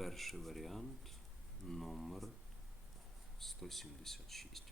перший варіант номер 176.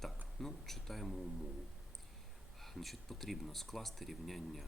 Так, ну, читаємо умову. Значить, потрібно скласти рівняння.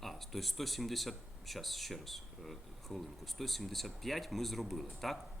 А, то есть 170. Зараз, ще раз, е, хвилинку. 175 ми зробили, так?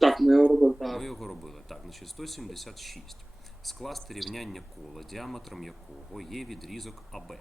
Так, ми його робили Ми його робили. Так, значить 176. Скласти рівняння кола, діаметром якого є відрізок АБ.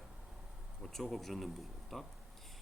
Оцього вже не було, так?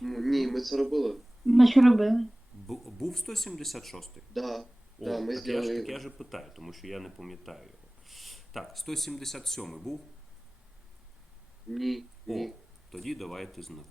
Ну, Ні, ми це робили. Ми що робили? Бу- Був 176? Да. О, Да, ми так, я ж, зробили. так я ж і питаю, тому що я не пам'ятаю його. Так, 177 був? Ні, О, ні. тоді давайте знову.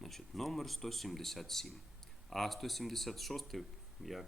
Значить, номер 177. А 176, як,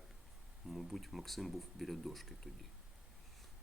мабуть, Максим був біля дошки тоді.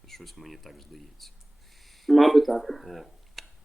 Щось мені так здається. Мабуть, так. О.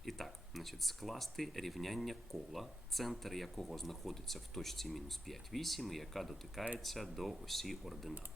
І так, значить, скласти рівняння кола, центр якого знаходиться в точці мінус 5, 8, і яка дотикається до осі ординат.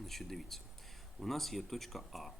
Значить, дивіться, у нас є точка А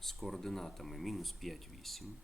з координатами мінус 5, 8.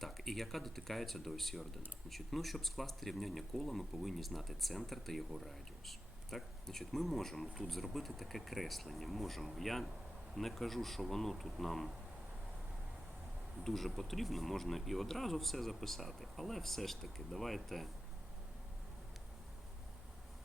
Так, і яка дотикається до осі ординат. Значить, ну, щоб скласти рівняння кола, ми повинні знати центр та його радіус. Так? Значить, ми можемо тут зробити таке креслення. Можемо. Я не кажу, що воно тут нам дуже потрібно, можна і одразу все записати, але все ж таки, давайте,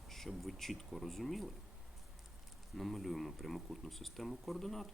щоб ви чітко розуміли, намалюємо прямокутну систему координат.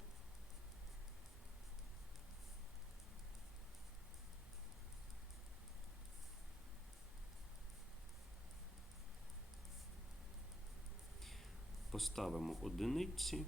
Поставимо одиниці.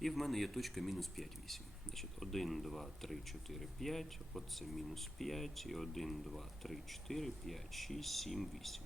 І в мене є точка мінус 5, 8. Значить, 1, 2, 3, 4, 5. Оце мінус 5. І 1, 2, 3, 4, 5, 6, 7, 8.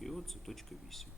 І оце точка 8.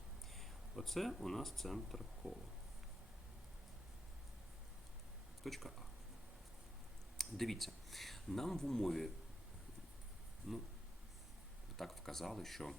Оце у нас центр кола. Точка А. Дивіться, нам в умові, ну, так вказали, що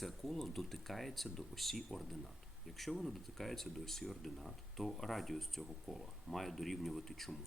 це коло дотикається до осі ординат. Якщо воно дотикається до осі ординат, то радіус цього кола має дорівнювати чому?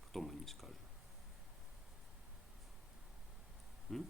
Хто мені скаже? М?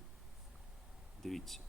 Дивіться.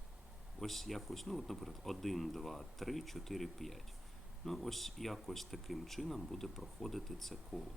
Ось якось, ну, от, наприклад, 1, 2, 3, 4, 5. Ну, ось якось таким чином буде проходити це коло.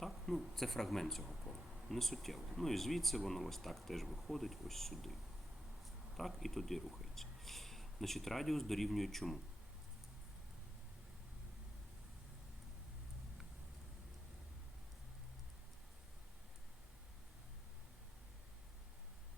Так? Ну, це фрагмент цього кола. Не суттєво. Ну і звідси воно ось так теж виходить ось сюди. Так, і туди рухається. Значить, радіус дорівнює чому?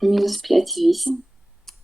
Мінус 5, 8.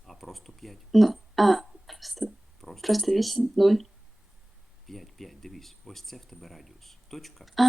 А просто 5. Ну, а, просто, Просто, просто 8, 0. 5, 5, дивись. Ось це в тебе радіус. Точка А,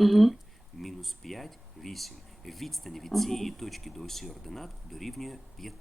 мгм. Мінус 5, 8. Відстань від цієї точки до осі ординат дорівнює 5.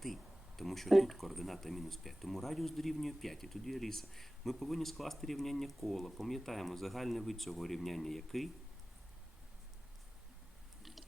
Тому що тут координата мінус 5. Тому радіус дорівнює 5. І тоді ріса. Ми повинні скласти рівняння кола. Пам'ятаємо, загальний вид цього рівняння який?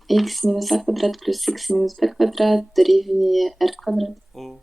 Х мінус а квадрат плюс х мінус b квадрат дорівнює r квадрат. О.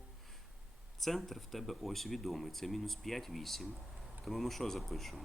Центр в тебе ось відомий. Це мінус 5, 8. Тому ми що запишемо?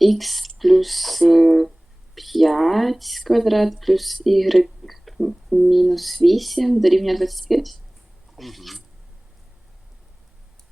Х плюс е, 5 квадрат плюс y мінус 8 дорівнює 25. Угу.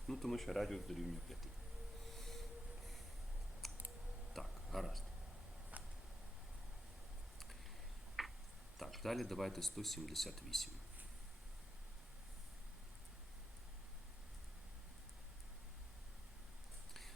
Ну, тому що радіус дорівнює 5. Так, гаразд. Так, далі давайте 178.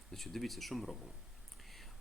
Значить, дивіться, що ми робимо.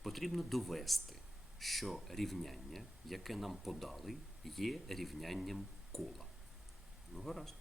Потрібно довести, що рівняння, яке нам подали, є рівнянням кола. Ну, гаразд.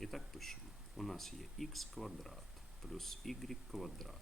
І так пишемо. У нас є х квадрат плюс y квадрат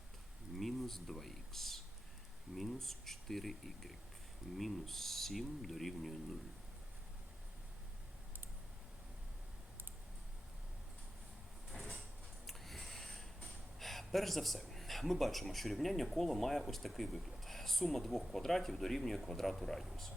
мінус 2х мінус 4y мінус 7 дорівнює 0. Перш за все, ми бачимо, що рівняння кола має ось такий вигляд. Сума двох квадратів дорівнює квадрату радіуса.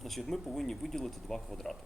Значить, ми повинні виділити два квадрати.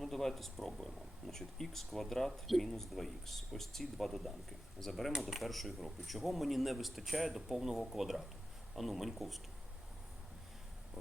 Ну, давайте спробуємо. Значить, х квадрат мінус 2х. Ось ці два доданки. Заберемо до першої групи. Чого мені не вистачає до повного квадрату? Ану, Маньковський.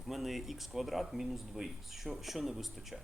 В мене є х квадрат мінус 2х. Що, що не вистачає?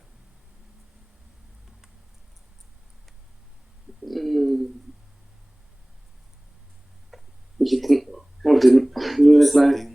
Один. Ну, не знаю. Один.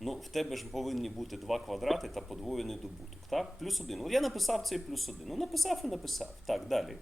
Ну, в тебе ж повинні бути два квадрати та подвоєний добуток. Так? Плюс один. От я написав цей плюс один. Ну, написав і написав. Так, далі.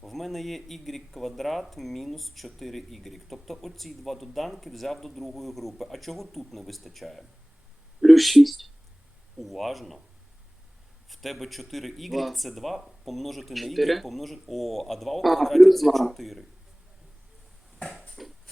В мене є y квадрат мінус 4y. Тобто оці два доданки взяв до другої групи. А чого тут не вистачає? Плюс 6. Уважно. В тебе 4y Два. це 2 помножити на y, помножити. О, а 2 у квадраті це 4.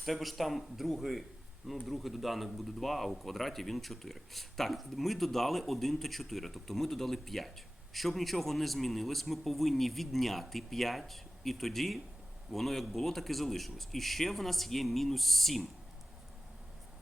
В тебе ж там другий, ну, другий доданок буде 2, а у квадраті він 4. Так, ми додали 1 та 4, тобто ми додали 5. Щоб нічого не змінилось, ми повинні відняти 5, і тоді воно як було, так і залишилось. І ще в нас є мінус 7.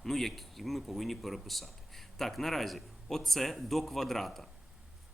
Ну, які ми повинні переписати. Так, наразі, оце до квадрата.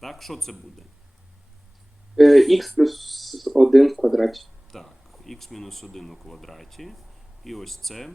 Так, що це буде? Е, Х плюс 1 в квадраті. Так, х-1 у квадраті. І ось це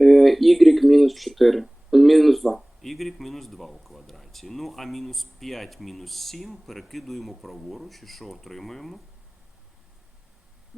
Е, Y мінус 4. Мінус 2. y мінус 2 у квадраті. Ну, а мінус 5 мінус 7 перекидуємо праворуч, і що отримаємо?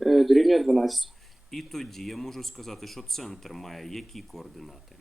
Е, дорівнює 12. І тоді я можу сказати, що центр має які координати?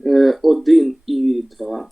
Е, 1 і 2.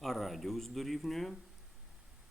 А радіус дорівнює.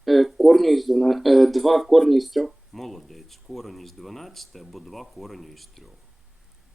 Е, корні із 12. Е, 2 корні із 3. Молодець. Корень із 12 або 2 корені із 3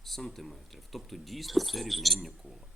сантиметрів. Тобто дійсно це рівняння кола.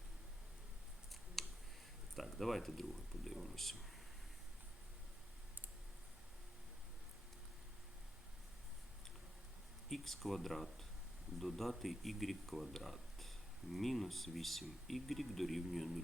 Так, давайте друге подивимося. х квадрат додати y квадрат мінус 8y дорівнює 0.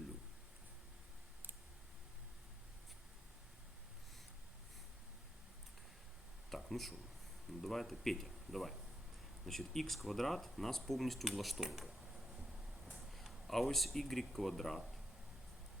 Так, ну що, давайте, Петя, давай. Значить, х квадрат нас повністю влаштовує. А ось y квадрат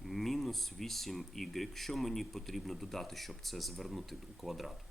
мінус 8y. Що мені потрібно додати, щоб це звернути у квадрат?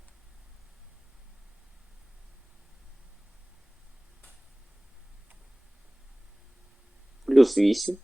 Плюс 8.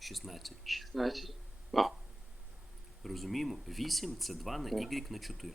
16. 16. Розуміємо? 8 це 2 на y на 4.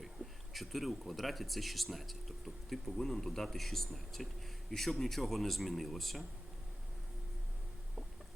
4 у квадраті це 16. Тобто ти повинен додати 16. І щоб нічого не змінилося,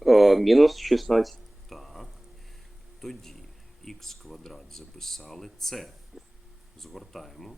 Е, мінус 16. Так. Тоді х квадрат записали. Це згортаємо.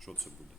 Що це буде?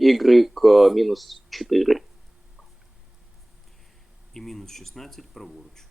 Y е, мінус 4. І мінус 16 праворуч.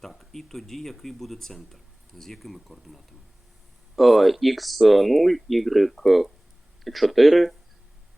Так, і тоді який буде центр? З якими координатами? Х 0, Y 4,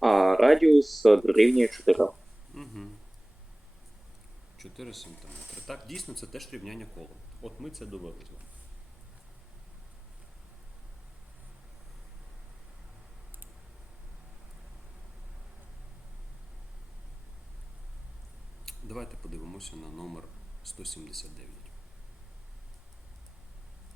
а радіус е, дорівнює 4. Угу. 4 сантиметри. Так, дійсно, це теж рівняння кола. От ми це довели з вами. Давайте подивимося на номер 179.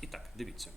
І так, дивіться.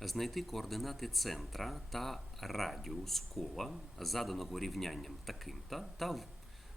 Знайти координати центра та радіус кола, заданого рівнянням таким-то, та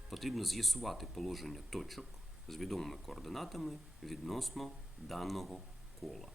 потрібно з'ясувати положення точок з відомими координатами відносно даного кола.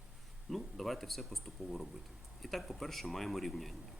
Ну, давайте все поступово робити. І так, по-перше, маємо рівняння.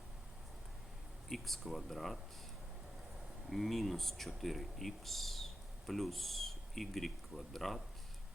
х квадрат мінус 4х плюс y квадрат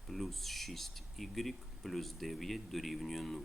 плюс 6y плюс 9 дорівнює 0.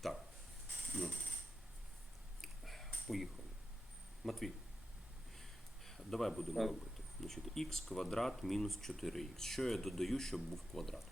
Так. Ну. Поїхали. Матвій. Давай будемо Так. робити. Значить, х квадрат мінус 4х. Що я додаю, щоб був квадрат?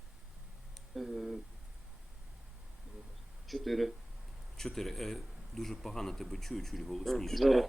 Е, 4. 4. Е, дуже погано тебе чую, чуть голосніше. Зараз.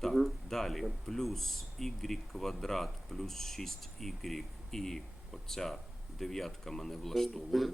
Так, далі. Плюс y квадрат плюс 6y і оця дев'ятка мене влаштовує.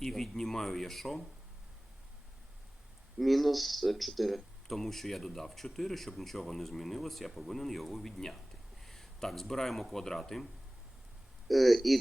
І віднімаю я що? Мінус 4. Тому що я додав 4, щоб нічого не змінилось, я повинен його відняти. Так, збираємо квадрати.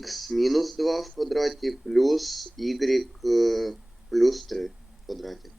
Х мінус 2 в квадраті плюс y е, плюс 3 в квадраті.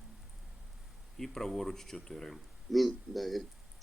І праворуч 4. Мін, да,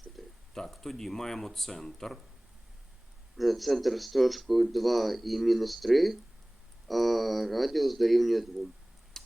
4. Так, тоді маємо центр. Е, Центр з точкою 2 і мінус 3, а радіус дорівнює 2.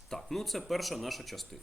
Так, ну це перша наша частина.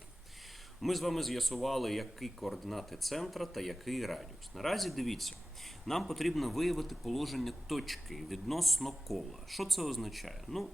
Ми з вами з'ясували, які координати центра та який радіус. Наразі дивіться, нам потрібно виявити положення точки відносно кола. Що це означає? Ну,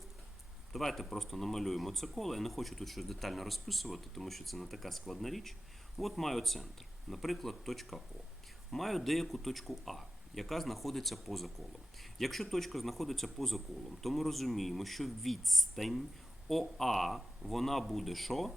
давайте просто намалюємо це коло. Я не хочу тут щось детально розписувати, тому що це не така складна річ. От маю центр, наприклад, точка О. Маю деяку точку А, яка знаходиться поза колом. Якщо точка знаходиться поза колом, то ми розуміємо, що відстань ОА вона буде що?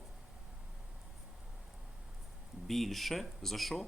Більше за що?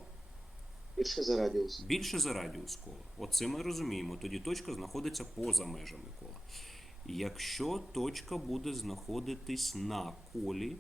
Більше за радіус. Більше за радіус кола. Оце ми розуміємо. Тоді точка знаходиться поза межами кола. Якщо точка буде знаходитись на колі,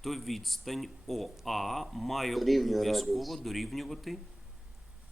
то відстань ОА має Дорівнює обов'язково дорівнювати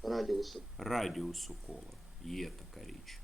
Радіусу. радіусу кола. Є така річ.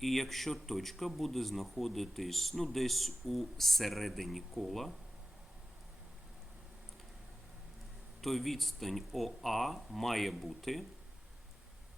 І якщо точка буде знаходитись ну, десь у середині кола, то відстань ОА має бути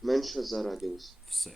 Менше за радіус. все.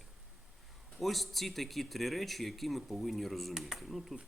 Ось ці такі три речі, які ми повинні розуміти. Ну тут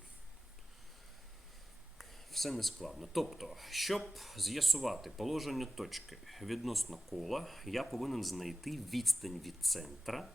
все не складно. Тобто, щоб з'ясувати положення точки відносно кола, я повинен знайти відстань від центра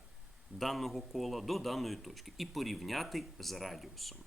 даного кола до даної точки і порівняти з радіусом.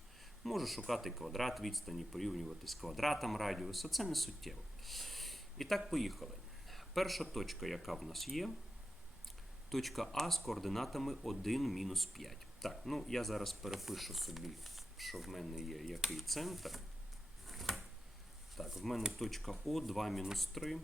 Можу шукати квадрат відстані, порівнювати з квадратом радіуса, це не суттєво. І так, поїхали. Перша точка, яка в нас є, точка А з координатами 1 мінус 5. Так, ну я зараз перепишу собі, що в мене є який центр. Так, в мене точка О 2 мінус 3.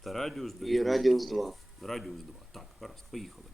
Та радіус І радіус 2. Радіус 2. Так, гаразд, поїхали.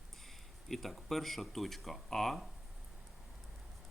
І так, перша точка А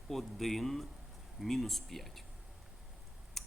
1 мінус 5.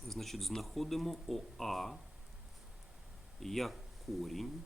Значить, знаходимо ОА як корінь.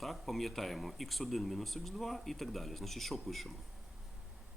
Так, пам'ятаємо x1 мінус x2 і так далі. Значить, що пишемо?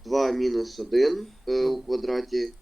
2 мінус 1 е, у квадраті.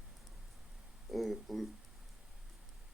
Е,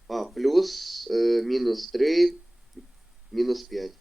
а, плюс е, мінус 3, мінус 5.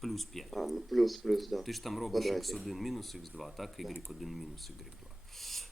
Плюс 5. А, ну плюс, плюс, да. Ти ж там робиш Квадраті. x1 мінус x2, так? y1 мінус y2.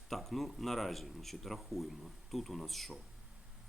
Так, ну наразі, значить, рахуємо. Тут у нас що?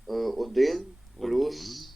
Е, 1 плюс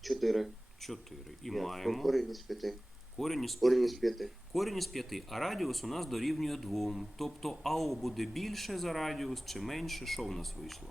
4. 4. І Ні, маємо Корінь із 5. корінь із Корінь із 5. 5. Корінь із 5, а радіус у нас дорівнює 2. Тобто АО буде більше за радіус чи менше, що в нас вийшло?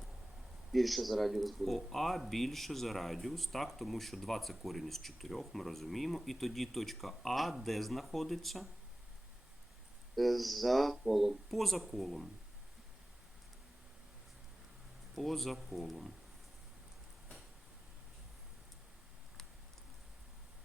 Більше за радіус буде. ОА більше за радіус, так, тому що 2 це корінь із 4, ми розуміємо. І тоді точка А де знаходиться? Е, За колом. Поза колом. Поза колом.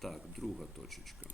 Так, друга точечка.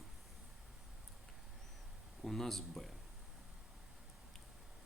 У нас Б.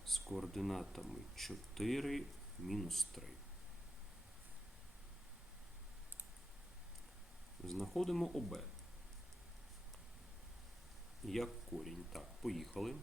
З координатами 4 мінус 3. Знаходимо ОБ. Як корінь. Так, поїхали.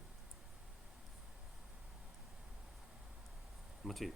Матвій.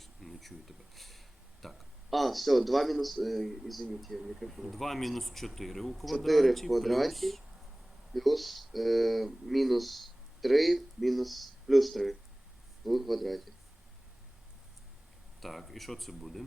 Щось не чую тебе. Так, А, все, 2 мінус. Е, извините, мікрофон. 2 мінус 4 у 4 в квадраті. плюс Плюс е, мінус 3, мінус плюс 3 в квадраті. Так, і що це буде?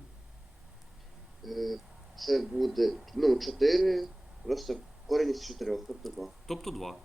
Е, це буде, ну, 4, просто корінь із 4, тобто 2. Тобто 2.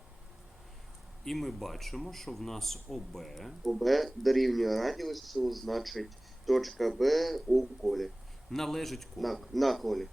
І ми бачимо, що в нас ОБ ОБ дорівнює радіусу, значить точка Б у колі. належить колу. На, на колі.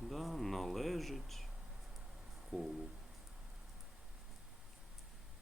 Да, належить колу.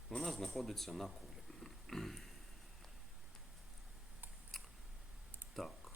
Вона знаходиться на колі. Так.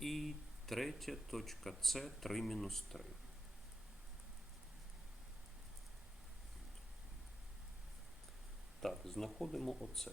І третя точка С 3 мінус 3. Так, знаходимо оце.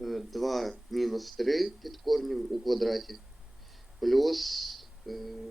2 мінус 3 під корнем у квадраті. Плюс е,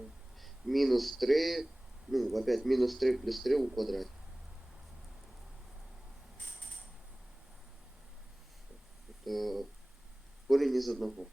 мінус 3. Ну, опять мінус 3 плюс 3 у квадраті. Тобто корінь із одного.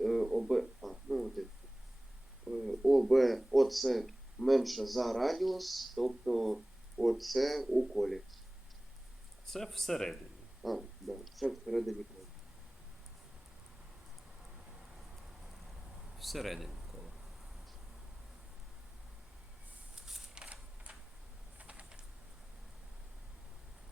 Е, ОБ. А, ну один. Е, ОБ ОЦ менше за радіус, тобто ОЦ у колі. Це всередині. А, да, це всередині кола. Всередині кола.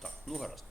Так, ну гаразд.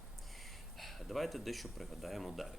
Давайте дещо пригадаємо далі.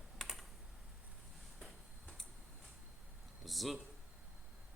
З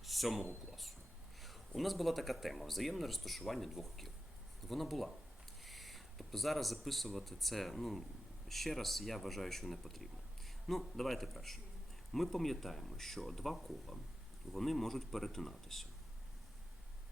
сьомого класу. У нас була така тема взаємне розташування двох кіл. Вона була. Тобто зараз записувати це, ну, ще раз я вважаю, що не потрібно. Ну, давайте перше. Ми пам'ятаємо, що два кола вони можуть перетинатися.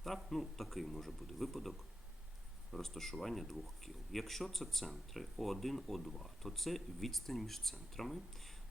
Так, ну, такий може бути випадок розташування двох кіл. Якщо це центри О1, О2, то це відстань між центрами.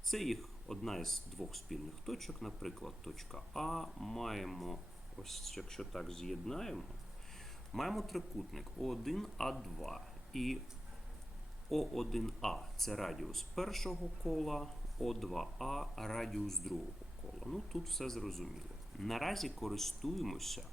Це їх одна із двох спільних точок, наприклад, точка А. Маємо, ось якщо так з'єднаємо, маємо трикутник О1, А2. І О1А це радіус першого кола, О2А радіус другого кола. Ну тут все зрозуміло. Наразі користуємося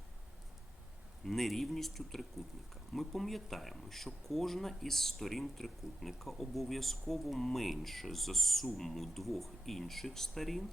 нерівністю трикутника. Ми пам'ятаємо, що кожна із сторін трикутника обов'язково менше за суму двох інших сторін,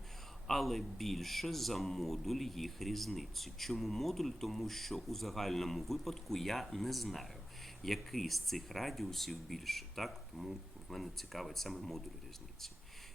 але більше за модуль їх різниці. Чому модуль? Тому що у загальному випадку я не знаю, який з цих радіусів більше. Так? Тому в мене цікавить саме модуль різниці.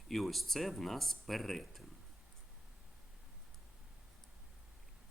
І ось це в нас перетин.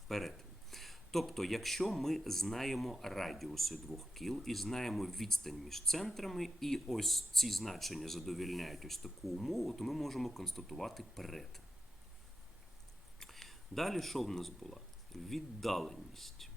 Перетин. Тобто, якщо ми знаємо радіуси двох кіл і знаємо відстань між центрами, і ось ці значення задовільняють ось таку умову, то ми можемо констатувати перетин. Далі що в нас була? Віддаленість.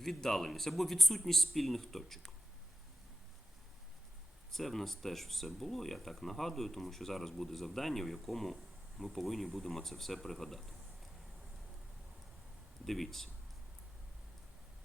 Віддаленість або відсутність спільних точок. Це в нас теж все було, я так нагадую, тому що зараз буде завдання, в якому ми повинні будемо це все пригадати. Дивіться.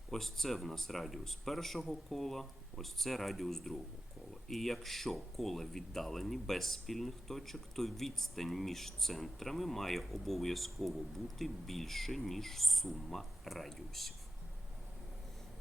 Ось це в нас радіус першого кола, ось це радіус другого кола. І якщо кола віддалені без спільних точок, то відстань між центрами має обов'язково бути більше, ніж сума радіусів.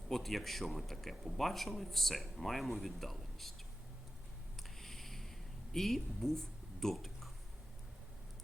От якщо ми таке побачили, все, маємо віддаленість. І був дотик.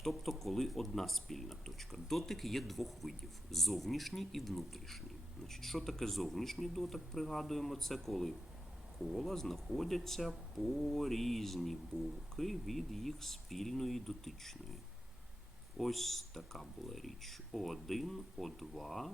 Тобто, коли одна спільна точка. Дотик є двох видів: зовнішній і внутрішній. Значить, що таке зовнішній дотик? Пригадуємо, це коли кола знаходяться по різні боки від їх спільної дотичної. Ось така була річ. О1, О2.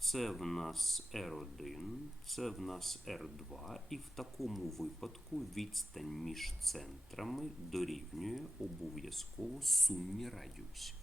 Це в нас R1, це в нас R2, і в такому випадку відстань між центрами дорівнює обов'язково сумі радіусів.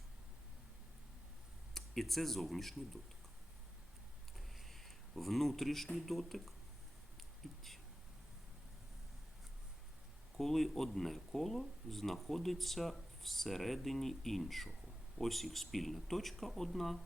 І це зовнішній дотик. Внутрішній дотик, коли одне коло знаходиться всередині іншого. Ось їх спільна точка одна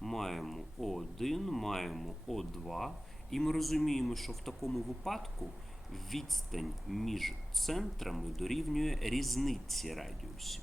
маємо О1, маємо О2, і ми розуміємо, що в такому випадку відстань між центрами дорівнює різниці радіусів.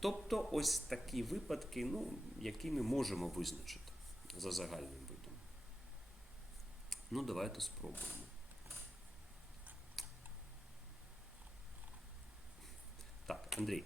Тобто ось такі випадки, ну, які ми можемо визначити за загальним видом. Ну, давайте спробуємо. Так, Андрій.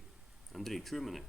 Андрій, чує мене?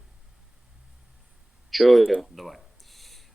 Чую. Давай.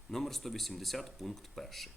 Номер 180, пункт перший.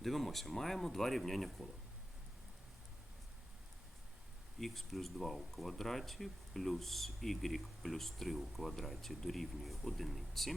Дивимося, маємо два рівняння кола. х плюс 2 у квадраті плюс y плюс 3 у квадраті дорівнює одиниці.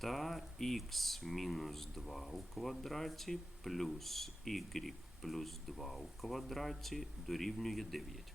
Та х мінус 2 у квадраті плюс y плюс 2 у квадраті дорівнює 9.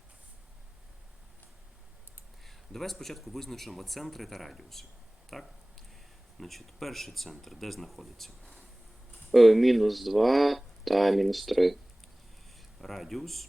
Давай спочатку визначимо центри та радіуси. Так? Значить, перший центр де знаходиться? Е, Мінус 2 та мінус 3. Радіус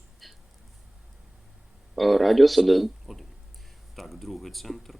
Е, Радіус 1. 1. Так, другий центр.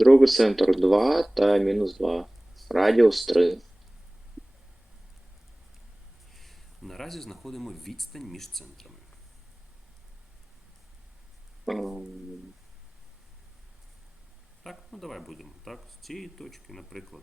Другий центр 2 та мінус 2. Радіус 3. Наразі знаходимо відстань між центрами. Ем, Так, ну давай будемо. Так, з цієї точки, наприклад,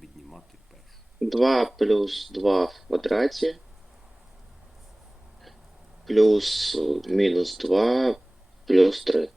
віднімати першу. 2 плюс 2 в квадраті. Плюс мінус 2 плюс 3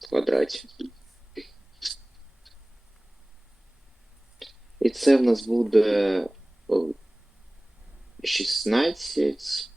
в квадраті. І це в нас буде 16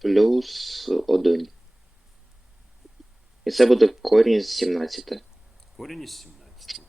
плюс 1. І це буде корінь з 17. Корінь із 17.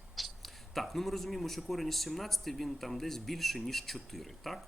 Так, ну ми розуміємо, що корінь із 17 він там десь більше, ніж 4, так?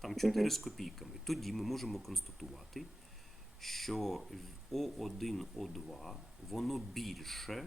Там 4 Мгм. з копійками. Тоді ми можемо констатувати, що О1, О2 воно більше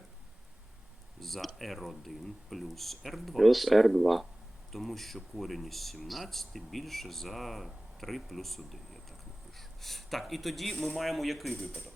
за R1 плюс R2. Плюс R2. Тому що корінь із 17 більше за 3 плюс 1, я так напишу. Так, і тоді ми маємо який випадок?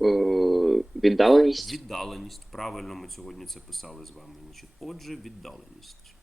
Е, Віддаленість. Віддаленість. Правильно, ми сьогодні це писали з вами. Отже, віддаленість.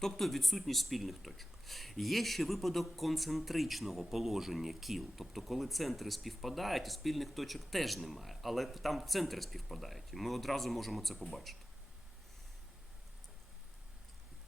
Тобто відсутність спільних точок. Є ще випадок концентричного положення кіл. Тобто, коли центри співпадають, спільних точок теж немає. Але там центри співпадають, і ми одразу можемо це побачити.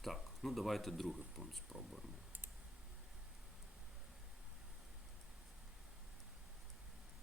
Так, ну давайте другий пункт спробуємо.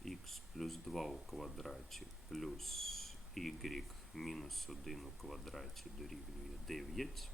х плюс 2 у квадраті плюс y мінус 1 у квадраті дорівнює 9.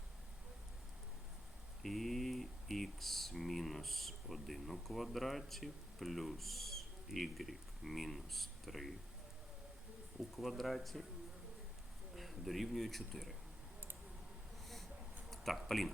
І х мінус 1 у квадраті плюс y мінус 3 у квадраті дорівнює 4. Так, Поліна.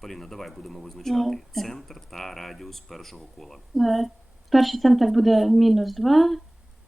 Поліна, давай будемо визначати так. центр та радіус першого кола. Е, Перший центр буде мінус 2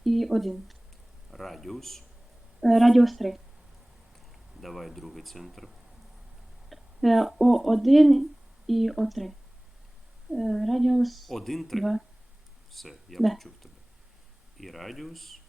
і 1. Радіус. Е, Радіус 3. Давай другий центр. Е, О1 і О3. Е, Радіус 1, 3. 2. Все, я Да. почув тебе. І радіус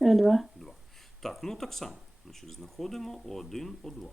2. 2. Так, ну так само. Значить, знаходимо О1, О2.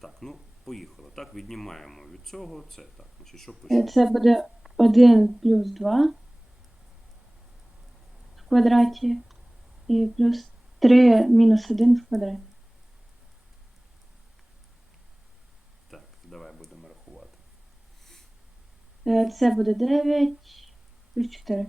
Так, ну, поїхали. Так, віднімаємо від цього це. Так, значить, що Е, пишемо? Це буде 1 плюс 2 в квадраті і плюс 3 мінус 1 в квадраті. Так, давай будемо рахувати. Е, Це буде 9 плюс 4.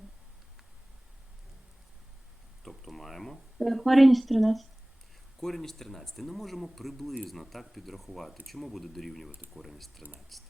Тобто маємо Е, Корінь з 13. корінь із 13. Не можемо приблизно так підрахувати. Чому буде дорівнювати корінь із 13?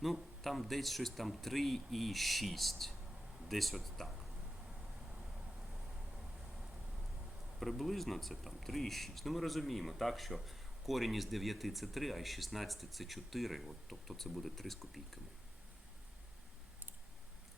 Ну, там десь щось там 3 і 6. Десь от так. Приблизно це там 3 і 6. Ну, ми розуміємо, так, що корінь із 9 це 3, а із 16 це 4. От, тобто це буде 3 з копійками.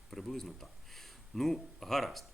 Приблизно так. Ну, гаразд.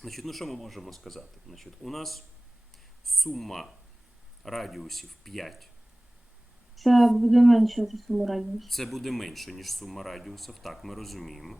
Значить, ну що ми можемо сказати? Значить, у нас сума радіусів 5. Це буде менше за суму радіусу. Це буде менше, ніж сума радіусів. Так, ми розуміємо.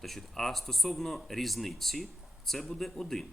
Значить, а стосовно різниці, це буде 1.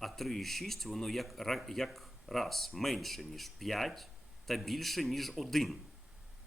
А 3,6 воно як, як раз менше, ніж 5 та більше, ніж 1.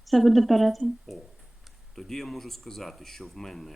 Це буде перетин. О. Тоді я можу сказати, що в мене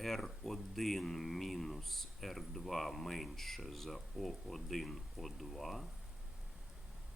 R1 мінус R2 менше за O1 O2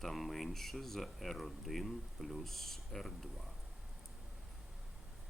та менше за R1 плюс R2.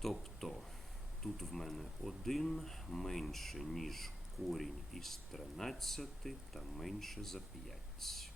Тобто Тут в мене 1 менше, ніж корінь із 13 та менше за 5.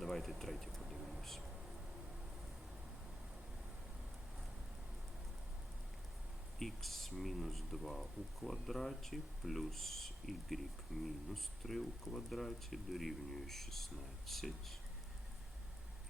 Давайте третє подивимось. х мінус 2 у квадраті плюс y мінус 3 у квадраті дорівнює 16.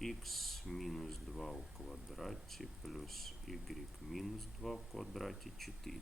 Х мінус 2 у квадраті плюс y мінус 2 у квадраті 4.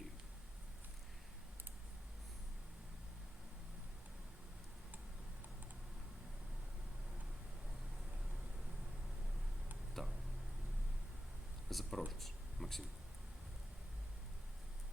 Так. Запорожець. Максим.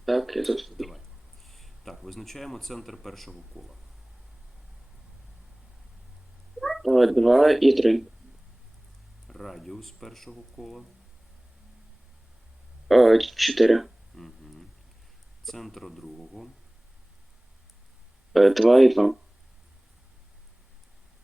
Так, я тут. Давай. Так, визначаємо центр першого кола. 2 і 3. Радіус першого кола. 4. Угу. Центр другого. 2 і 2.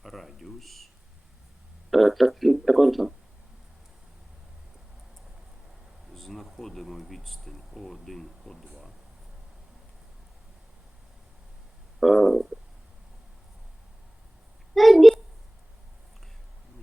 Радіус. Так, також 2. Знаходимо відстань О1, О2.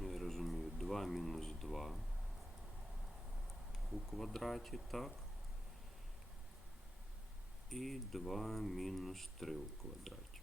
Ну, Я розумію, 2 мінус 2 у квадраті, так. І 2 мінус 3 у квадраті.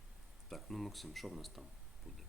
Так, ну Максим, що в нас там буде?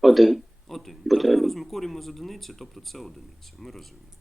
1. Один. Буде Так, ми один. розуміємо, з одиниці, тобто це одиниця. Ми розуміємо.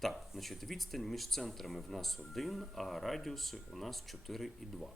Так, значить, відстань між центрами в нас 1, а радіуси у нас 4 і 2.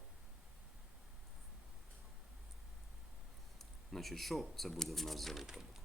Значить, що це буде в нас за випадок?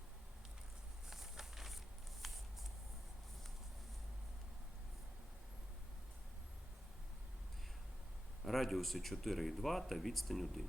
Радіуси 4 і 2 та відстань 1.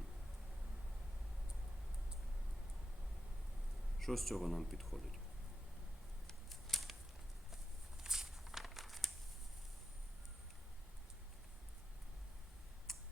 Що з цього нам підходить?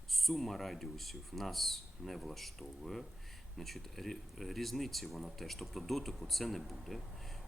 Сума радіусів нас не влаштовує. Значить, різниці воно теж, тобто дотику це не буде.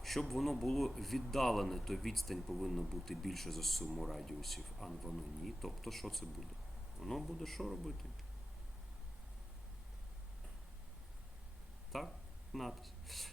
Щоб воно було віддалене, то відстань повинна бути більше за суму радіусів, а воно ні. Тобто, що це буде? Воно буде що робити? Так? Натис.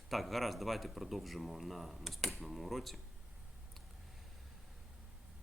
Так, гаразд, давайте продовжимо на наступному уроці.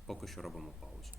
Поки що робимо паузу.